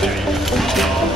There you go.